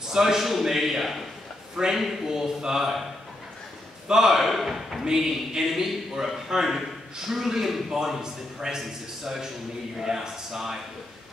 Social media, friend or foe? Foe, meaning enemy or opponent, truly embodies the presence of social media in our society.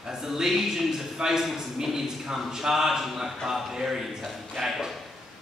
As the legions of Facebook's minions come charging like barbarians at the gate.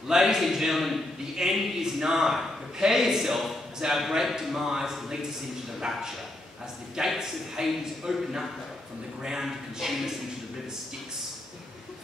Ladies and gentlemen, the end is nigh. Prepare yourself as our great demise leads us into the rapture, as the gates of Hades open up from the ground to consume us into the river Styx.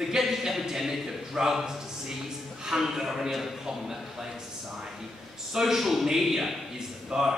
Forget the epidemic of drugs, disease, hunger, or any other problem that plagues society. Social media is the foe.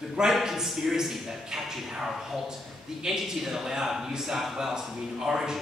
The great conspiracy that captured Harold Holt, the entity that allowed New South Wales to be in origin,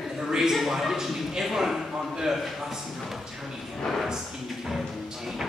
and the reason why literally everyone on earth must know tummy hair, skincare routine.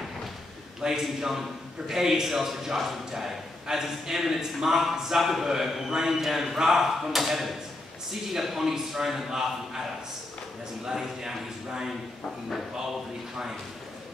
Ladies and gentlemen, prepare yourselves for Judgment Day, as His Eminence Mark Zuckerberg will rain down wrath from the heavens, sitting upon his throne and laughing at us. And as he lays down his reign, he will boldly claim,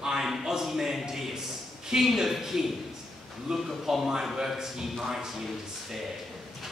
I am Ozymandias, King of Kings. Look upon my works, ye mighty in despair.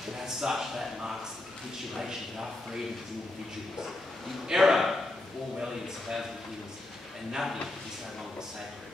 And as such, that marks the capitulation of our freedom as individuals. The error of Orwellian's thousand years, and nothing is no longer sacred.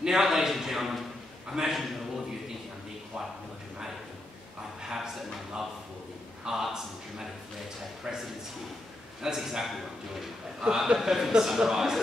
Now, ladies and gentlemen, I imagine that all of you are thinking I'm being quite melodramatic, and I perhaps that my love for arts and dramatic flair take precedence here. That's exactly what I'm doing. Uh, as this notion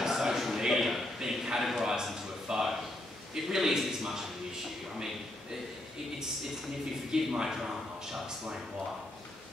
of social media being categorised into a foe. It really isn't as much of an issue. I mean, it, it's, it's, and if you forgive my drama, I shall explain why.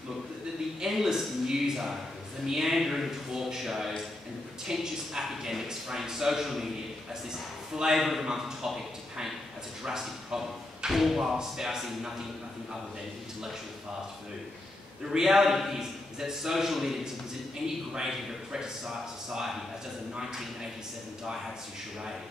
Look, the, the endless news articles, the meandering talk shows, and the pretentious academics frame social media as this flavour of the month topic to paint as a drastic problem, all while espousing nothing, nothing other than intellectual fast food. The reality is, is that social media isn't any greater a threat to society as does the 1987 Daihatsu charade.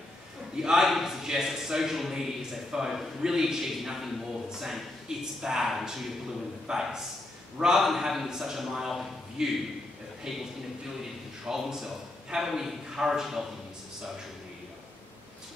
The argument suggests that social media is a foe that really achieves nothing more than saying it's bad until you're blue in the face. Rather than having such a myopic view of people's inability to control themselves, how do we encourage healthy use of social media?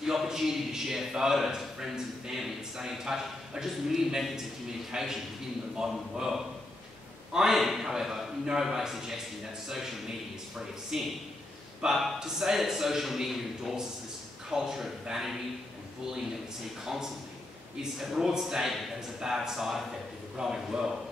The opportunity to share photos with friends and family and stay in touch are just mere methods of communication in the modern world. I am, however, in no way suggesting that social media is free of sin. But to say that social media endorses this culture of vanity and bullying that we see constantly is a broad statement that is a bad side effect of a growing world.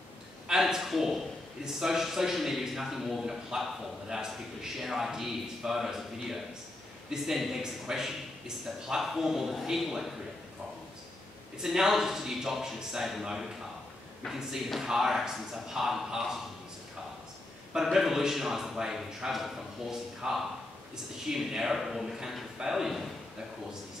At its core, it is social, social media is nothing more than a platform that allows people to share ideas, photos, and videos. This then begs the question, is it the platform or the people that create the problems? It's analogous to the adoption of, say, the motor car. We can see that car accidents are part and parcel of the use of cars. But it revolutionised the way we travel from horse and car. Is it the human error or mechanical failure that causes these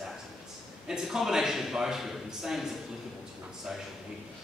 accidents? And it's a combination of both, and the same is applicable towards social media.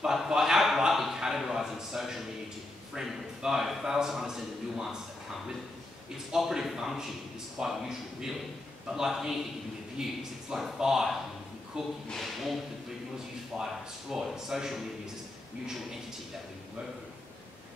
But by outrightly categorising social media to friend or foe, fails to understand the nuances that come with it. Its operative function is quite neutral, really, but like anything it can be abused. It's like fire. You can cook, you can warmth, but you can always use fire to destroy. Social media is this mutual entity that we work with.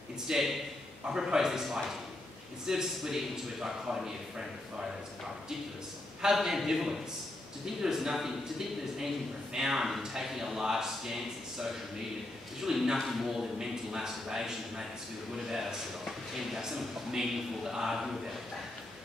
Instead, I propose this idea. Instead of splitting into a dichotomy of friend and foe that is quite ridiculous, have ambivalence. To think there is nothing, to think there's anything profound in taking a large stance in social media is really nothing more than mental masturbation to make us feel good about ourselves, pretend to have something meaningful to argue about.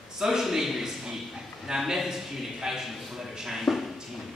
Social media is here, and our methods of communication will forever change and continue.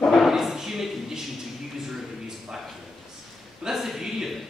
It is the human condition to use or abuse platforms. But that's the beauty of it.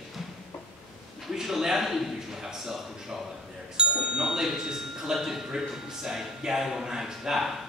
We should allow the individual to have self-control over their exposure, not leave it to this collective group to say yay or nay to that.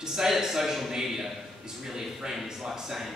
To say that social media is really a friend is like saying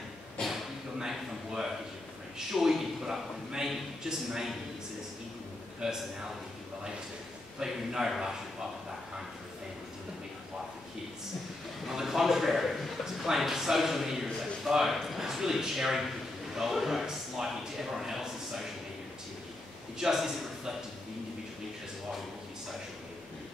your mate from work is your friend. Sure, you can put up with maybe, just maybe, is this equal with the personality you relate to, but you're in no rush to pop back home for a family dinner, meet your wife and kids. On the contrary, to claim that social media is a foe is really cherry picking the race likely to everyone else's social media activity. It just isn't reflective of the individual interests of why use social media.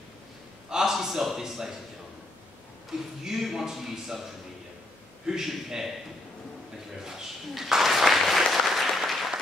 Ask yourself this, ladies and gentlemen. If you want to use social media, who should care?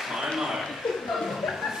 FOMO.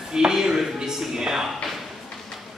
Fear of missing out.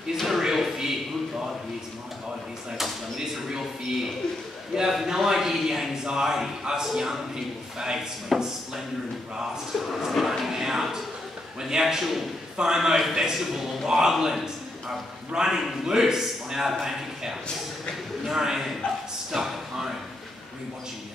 Is a real fear? Good God, it is. My God, it is, ladies and gentlemen. It is a real fear. You have no idea the anxiety us young people face when splendor and grass is running out. when the actual FOMO festival or Wildlands are running loose on our bank accounts. I am, stuck at home, rewatching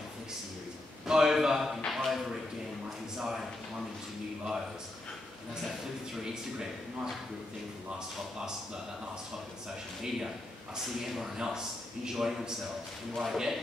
over and over again, my anxiety plumbing to new lows. And as I flip through Instagram, a nice good thing from last top, last, that last topic of social media, I see everyone else enjoying themselves. And what I get?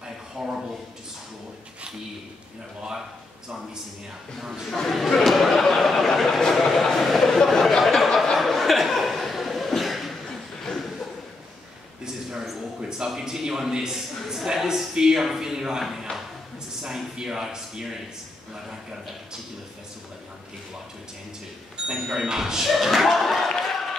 A horrible, distraught fear. You know why? Because I'm missing out. this is very awkward, so I'll continue on this. It's that this fear I'm feeling right now. It's the same fear I experience when I don't go to that particular festival that young people like to attend to. Thank you very much.